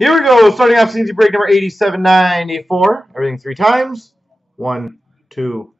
Here we go. Starting off CNC break number 8794. Everything three times. One, two,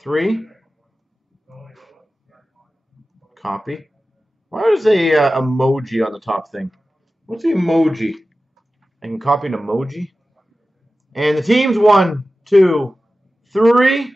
three. Copy. Why is a uh, emoji on the top thing? What's the emoji? I can copy an emoji. And the teams one, two, three.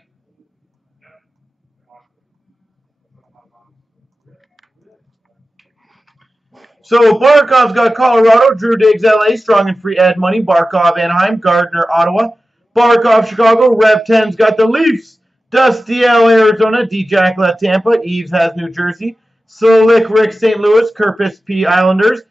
So Barkov's got Colorado, Drew Diggs LA, Strong and Free Edmonton, Barkov Anaheim, Gardner Ottawa, Barkov Chicago, Rev 10's got the Leafs, Dusty L Arizona, D Jack left Tampa, Eves has New Jersey, Slick Rick St. Louis, Kerpis P Islanders,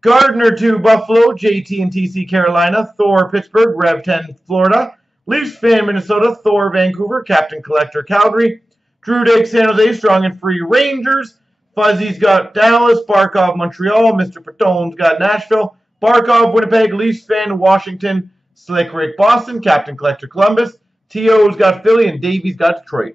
Gardner 2 Buffalo, JT and TC Carolina, Thor Pittsburgh, Rev 10 Florida, Leafs fan Minnesota, Thor Vancouver, Captain Collector Calgary, Drew Diggs San Jose, Strong and Free Rangers, Fuzzy's got Dallas, Barkov Montreal, Mr. Patone's got Nashville, Barkov Winnipeg, Leafs fan Washington, Slick Rick Boston, Captain Collector Columbus, T.O.'s got Philly, and Davies got Detroit.